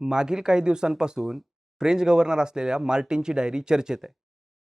मागील काही दिवसांपासून फ्रेंच गव्हर्नर असलेल्या मार्टिनची डायरी चर्चेत आहे.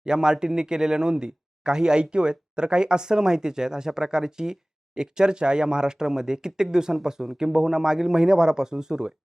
या मार्टिनने केलेल्या नोंदी काही ऐक्यू आहेत, तर काही अस्सल माहितीच्या आहेत. अशा प्रकारची एक चर्चा या महाराष्ट्रामध्ये कित्येक दिवसांपासून किंबहुना मागील महिन्याभरापासून सुरू आहे.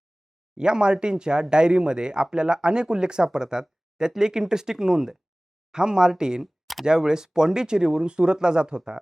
या मार्टिनच्या डायरीमध्ये आपल्याला अनेक उल्लेख सापडतात. त्यातली एक इंटरेस्टिंग नोंद आहे. हा मार्टिन ज्यावेळेस पॉंडिचेरीवरून सुरतला जात होता,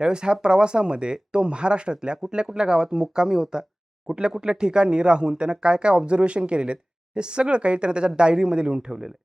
त्यावेळेस ह्या प्रवासामध्ये तो महाराष्ट्रातल्या कुठल्या-कुठल्या गावात मुक्कामी होता, कुठल्या-कुठल्या ठिकाणी राहून त्यानं काय-काय ऑब्झर्वेशन केलेले आहेत, हे सगळं काही त्यानं त्याच्या डायरीमध्ये लिहून ठेवलेलं आहे.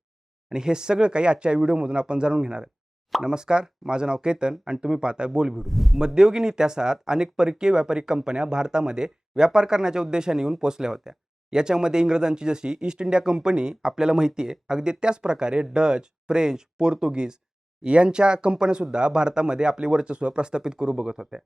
आणि हे सगळं काही आजच्या व्हिडिओमधून आपण जाणून घेणार आहे नमस्कार, माझं नाव केतन आणि तुम्ही पाहताय बोल व्हिडिओ. मध्ययुगीन इतिहासात अनेक परकीय व्यापारी कंपन्या भारतामध्ये व्यापार करण्याच्या उद्देशाने येऊन पोहोचल्या होत्या. याच्यामध्ये इंग्रजांची जशी ईस्ट इंडिया कंपनी आपल्याला माहिती आहे, अगदी त्याच प्रकारे डच, फ्रेंच, पोर्तुगीज यांच्या कंपन्यासुद्धा भारतामध्ये आपले वर्चस्व प्रस्थापित करू बघत होत्या.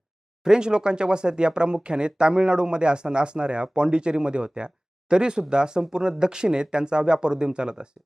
फ्रेंच लोकांच्या वसाहती या प्रामुख्याने तामिळनाडूमध्ये असताना असणाऱ्या पॉंडिचेरीमध्ये होत्या. तरीसुद्धा संपूर्ण दक्षिणेत त्यांचा व्यापार उद्यम चालत असे.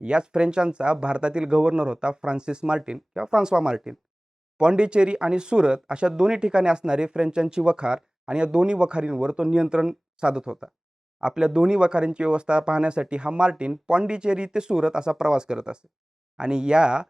याच फ्रेंचांचा भारतातील गव्हर्नर होता फ्रान्सिस मार्टिन किंवा फ्रान्सवा मार्टिन. पॉंडिचेरी आणि सुरत अशा दोन्ही ठिकाणी असणारी फ्रेंचांची वखार आणि या दोन्ही वखारींवर तो नियंत्रण साधत होता. आपल्या दोन्ही वखारींची व्यवस्था पाहण्यासाठी हा मार्टिन पॉंडिचेरी ते सुरत असा प्रवास करत असे. आणि या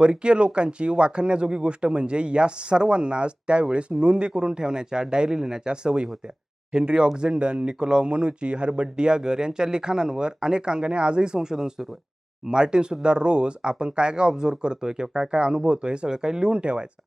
परकीय लोकांची वाखण्याजोगी गोष्ट म्हणजे या सर्वांनाच त्यावेळेस नोंदी करून ठेवण्याच्या, डायरी लिहिण्याच्या सवयी होत्या. हेनरी ऑक्झेंडन, निकोलॉ मनुची, हर्बर्ट डियागर यांच्या लिखाणांवर अनेकांगाने आजही संशोधन सुरू आहे. मार्टिन सुद्धा रोज आपण काय-काय ऑब्झर्व करतोय किंवा काय-काय अनुभवतोय हे सगळं काही लिहून ठेवायचं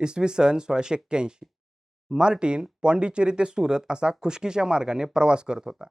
इसवी सन 1681 मार्टिन पॉंडिचेरी ते सुरत असा खुशकीच्या मार्गाने प्रवास करत होता.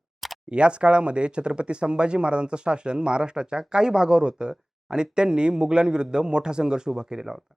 याच काळामध्ये छत्रपती संभाजी महाराजांचं शासन महाराष्ट्राच्या काही भागावर होतं आणि त्यांनी मुघलांविरुद्ध मोठा संघर्ष उभा केलेला होता.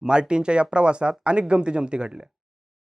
मार्टिनच्या या प्रवासात अनेक गमती-जमती घडल्या.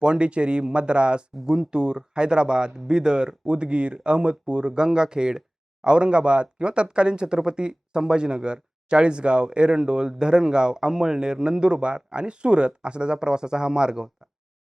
पॉंडिचेरी, मद्रास, गुंतूर हैदराबाद, बिदर, उदगीर, अहमदपूर, गंगाखेड, औरंगाबाद किंवा तत्कालीन छत्रपती संभाजीनगर, चाळीसगाव, एरंडोल, धरणगाव, अंमळनेर, नंदुरबार आणि सुरत असा त्याचा प्रवासाचा हा मार्ग होता.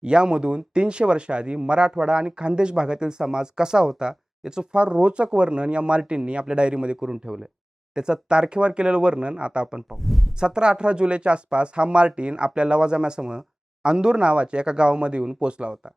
यामधून तीनशे वर्षाआधी मराठवाडा आणि खानदेश भागातील समाज कसा होता, याचं फार रोचक वर्णन या मार्टिननी आपल्या डायरीमध्ये करून ठेवलंय. त्याचं तारखेवार केलेलं वर्णन आता आपण पाहू. 17-18 जुलैच्या आसपास हा मार्टिन आपल्या लवाजम्यासह अंदूर नावाच्या एका गावामध्ये येऊन पोचला होता.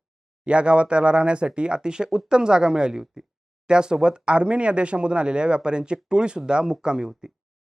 या गावात त्याला राहण्यासाठी अतिशय उत्तम जागा मिळाली होती. त्यासोबत आर्मेनिया देशामधून आलेल्या व्यापाऱ्यांची टोळीसुद्धा मुक्कामी होती.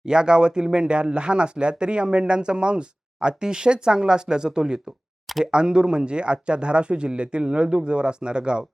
या गावातील मेंढ्या लहान असल्या तरी या मेंढ्यांचं मांस अतिशय चांगलं असल्याचं तो लिहितो. हे अंदूर म्हणजे आजच्या धाराशिव जिल्ह्यातील नळदुर्गजवळ असणारं गाव.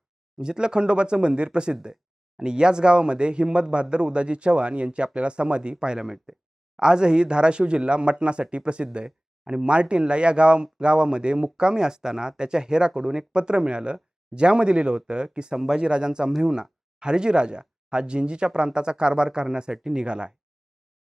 जिथलं खंडोबाचं मंदिर प्रसिद्ध आहे. आणि याच गावामध्ये हिम्मत बहादर उदाजी चव्हाण यांची आपल्याला समाधी पाहायला मिळते. आजही धाराशिव जिल्हा मटणासाठी प्रसिद्ध आहे आणि मार्टिनला या गावा गावामध्ये मुक्कामी असताना त्याच्या हेराकडून एक पत्र मिळालं, ज्यामध्ये लिहिलं होतं की संभाजी राजांचा मेहुणा हरजी राजा हा जिंजीच्या प्रांताचा कारभार करण्यासाठी निघाला आहे.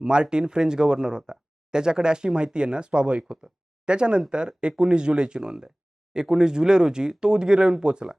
मार्टिन फ्रेंच गव्हर्नर होता. त्याच्याकडे अशी माहिती येणं स्वाभाविक होतं. त्याच्यानंतर 19 जुलैची नोंद आहे. 19 जुलै रोजी तो उदगीरला येऊन पोहोचला.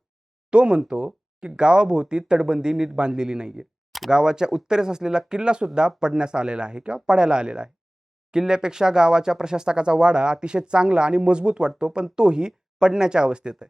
तो म्हणतो की गावाभोवती तटबंदी नीट बांधलेली नाहीये. गावाच्या उत्तरेस असलेला किल्लासुद्धा पडण्यास आलेला आहे किंवा पडायला आलेला आहे. किल्ल्यापेक्षा गावाच्या प्रशासकाचा वाडा अतिशय चांगला आणि मजबूत वाटतो, पण तोही पडण्याच्या अवस्थेत आहे.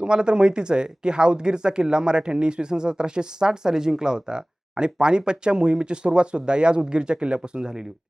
तुम्हाला तर माहितीच आहे की हा उदगीरचा किल्ला मराठ्यांनी इसवी सन 1760 साली जिंकला होता आणि पानिपतच्या मोहिमेची सुरुवातसुद्धा याच उदगीरच्या किल्ल्यापासून झालेली होती.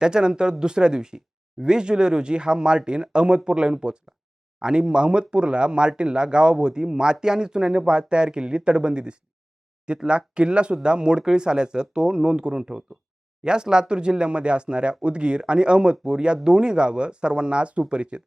त्याच्यानंतर दुसऱ्या दिवशी वीस जुलै रोजी हा मार्टिन अहमदपूरला येऊन पोहोचला आणि अहमदपूरला मार्टिनला गावाभोवती माती आणि चुन्याने तयार केलेली तटबंदी दिसली. तिथला किल्लासुद्धा मोडकळीस आल्याचं तो नोंद करून ठेवतो. याच लातूर जिल्ह्यामध्ये असणाऱ्या उदगीर आणि अहमदपूर या दोन्ही गावं सर्वांना आज सुपरिचित.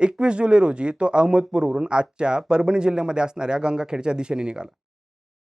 21 जुलै रोजी तो अहमदपूरवरून आजच्या परभणी जिल्ह्यामध्ये असणाऱ्या गंगाखेडच्या दिशेने निघाला.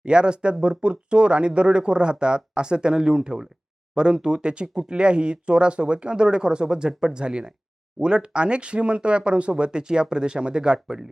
या रस्त्यात भरपूर चोर आणि दरोडेखोर राहतात असं त्यानं लिहून ठेवलंय. परंतु त्याची कुठल्याही चोरासोबत किंवा दरोडेखोरासोबत झटपट झाली नाही. उलट अनेक श्रीमंत व्यापाऱ्यांसोबत त्याची या प्रदेशामध्ये गाठ पडली.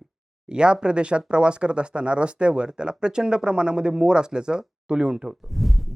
या प्रदेशात प्रवास करत असताना रस्त्यावर त्याला प्रचंड प्रमाणामध्ये मोर असल्याचं तो लिहून ठेवतो.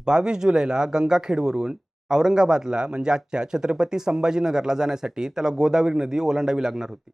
22 जुलैला गंगाखेडवरून औरंगाबादला म्हणजे आजच्या छत्रपती संभाजीनगरला जाण्यासाठी त्याला गोदावरी नदी ओलांडावी लागणार होती.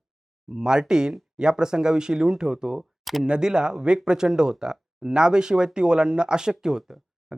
मार्टिन या प्रसंगाविषयी लिहून ठेवतो की नदीला वेग प्रचंड होता. नावेशिवाय ती ओलांडणं अशक्य होतं.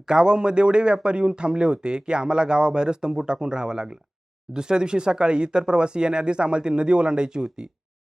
गावामध्ये एवढे व्यापारी येऊन थांबले होते की आम्हाला गावाबाहेरच तंबू टाकून राहावं लागला दुसऱ्या दिवशी सकाळी इतर प्रवासी येण्याआधीच आम्हाला ती नदी ओलांडायची होती.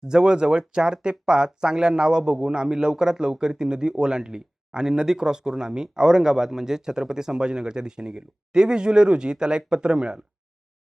जवळजवळ चार ते पाच चांगल्या नावा बघून आम्ही लवकरात लवकर ती नदी ओलांडली आणि नदी क्रॉस करून आम्ही औरंगाबाद म्हणजे छत्रपती संभाजीनगरच्या दिशेने गेलो. 23 जुलै रोजी त्याला एक पत्र मिळालं.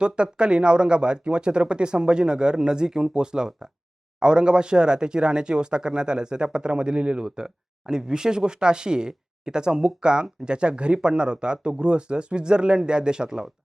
तो तत्कालीन औरंगाबाद किंवा छत्रपती संभाजीनगर नजीक येऊन पोहोचला होता. औरंगाबाद शहरात त्याची राहण्याची व्यवस्था करण्यात आल्याचं त्या पत्रामध्ये लिहिलेलं होतं आणि विशेष गोष्ट अशी आहे की त्याचा मुक्काम ज्याच्या घरी पडणार होता तो गृहस्थ स्वित्झर्लंड या देशातला होता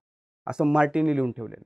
असं मार्टिनने लिहून ठेवलेलं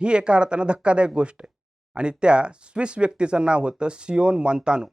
ही एका अर्थानं धक्कादायक गोष्ट आहे. आणि त्या स्विस व्यक्तीचं नाव होतं सियोन मॉन्तानो.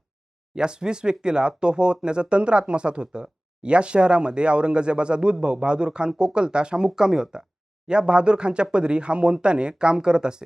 या स्विस व्यक्तीला तोफा ओतण्याचं तंत्र आत्मसात होतं. या शहरामध्ये औरंगजेबाचा दूध भाऊ बहादूर खान कोकलताश हा मुक्कामी होता. या बहादूर खानच्या पदरी हा मोंताने काम करत असे.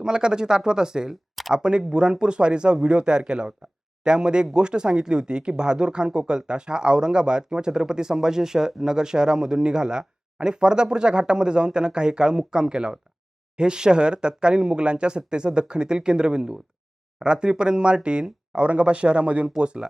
तुम्हाला कदाचित आठवत असेल आपण एक बुरानपूर स्वारीचा व्हिडिओ तयार केला होता. त्यामध्ये एक गोष्ट सांगितली होती की बहादूर खान कोकलताश हा औरंगाबाद किंवा छत्रपती संभाजी शह नगर शहरामधून निघाला आणि फर्दापूरच्या घाटामध्ये जाऊन त्यानं काही काळ मुक्काम केला होता. हे शहर तत्कालीन मुघलांच्या सत्तेचं दख्खनीतील केंद्रबिंदू होतं. रात्रीपर्यंत मार्टिन औरंगाबाद शहरामधून पोचला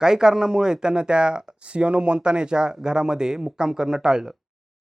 काही कारणामुळे त्यानं त्या सियोनो मोंतानेच्या घरामध्ये मुक्काम करणं टाळलं.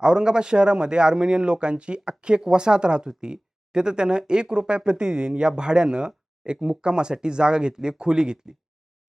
औरंगाबाद शहरामध्ये आर्मेनियन लोकांची अख्खी एक वसाहत राहत होती. तिथं त्यानं एक रुपया प्रतिदिन या भाड्यानं एक मुक्कामासाठी जागा घेतली खोली घेतली.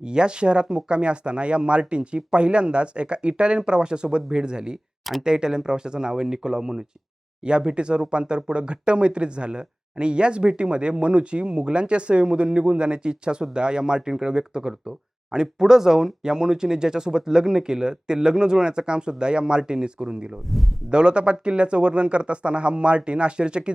या शहरात मुक्कामी असताना या मार्टिनची पहिल्यांदाच एका इटालियन प्रवाशासोबत भेट झाली आणि त्या इटालियन प्रवाशाचं नाव आहे निकोला मनुची. या भेटीचं रूपांतर पुढं घट्ट मैत्रीत झालं आणि याच भेटीमध्ये मनुची मुघलांच्या सेवेमधून निघून जाण्याची इच्छा सुद्धा या मार्टिनकडे व्यक्त करतो. आणि पुढं जाऊन या मनुचीने ज्याच्यासोबत लग्न केलं ते लग्न जुळण्याचं काम सुद्धा या मार्टिननेच करून दिलं होतं. दौलताबाद किल्ल्याचं वर्णन करत असताना हा मार्टिन आश्चर्यचकित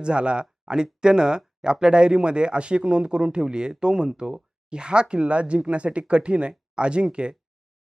झाला आणि त्यानं आपल्या डायरीमध्ये अशी एक नोंद करून ठेवली आहे. तो म्हणतो की हा किल्ला जिंकण्यासाठी कठीण आहे अजिंक्य आहे.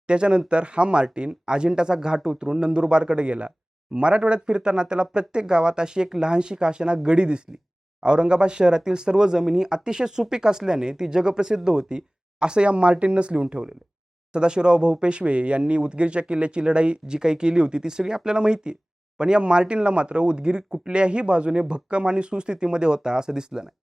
त्याच्यानंतर हा मार्टिन अजिंठाचा घाट उतरून नंदुरबारकडे गेला. मराठवाड्यात फिरताना त्याला प्रत्येक गावात अशी एक लहानशी काशना गडी दिसली. औरंगाबाद शहरातील सर्व जमिनी अतिशय सुपीक असल्याने ती जगप्रसिद्ध होती असं या मार्टिननंच लिहून ठेवलेलं आहे. सदाशिवराव भाऊ पेशवे यांनी उदगीरच्या किल्ल्याची लढाई जी काही केली होती ती सगळी आपल्याला माहिती आहे. पण या मार्टिनला मात्र उदगीर कुठल्याही बाजूने भक्कम आणि सुस्थितीमध्ये होता असं दिसलं नाही.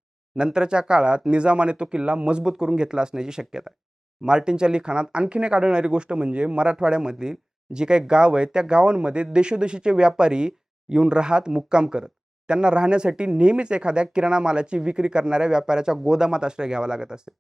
नंतरच्या काळात निजामाने तो किल्ला मजबूत करून घेतला असण्याची शक्यता आहे. मार्टिनच्या लिखाणात आणखीन एक आढळणारी गोष्ट म्हणजे मराठवाड्यामधली जी काही गाव आहेत त्या गावांमध्ये देशोदेशीचे व्यापारी येऊन राहत मुक्काम करत. त्यांना राहण्यासाठी नेहमीच एखाद्या किराणा मालाची विक्री करणाऱ्या व्यापाऱ्याच्या गोदामात आश्रय घ्यावा लागत असे.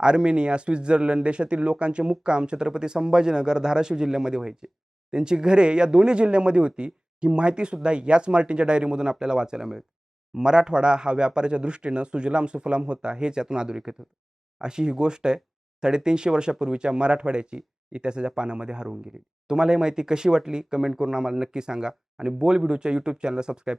आर्मेनिया स्वित्झर्लंड देशातील लोकांचे मुक्काम छत्रपती संभाजीनगर धाराशिव जिल्ह्यामध्ये व्हायचे. त्यांची घरे या दोन्ही जिल्ह्यामध्ये होती. ही माहिती सुद्धा याच मार्टिनच्या डायरीमधून आपल्याला वाचायला मिळते मराठवाडा हा व्यापाराच्या दृष्टीनं सुजलाम सुफलाम होता हेच यातून अधोरेखित होतं. अशी ही गोष्ट आहे. साडेतीनशे वर्षापूर्वीच्या मराठवाड्याची. इतिहासाच्या पानामध्ये हरवून गेलेली. तुम्हाला ही माहिती कशी वाटली? कमेंट करून आम्हाला नक्की सांगा आणि बोल व्हिडिओच्या यूट्यूब चॅनलला सबस्क्राईब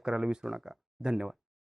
करायला विसरू नका. धन्यवाद.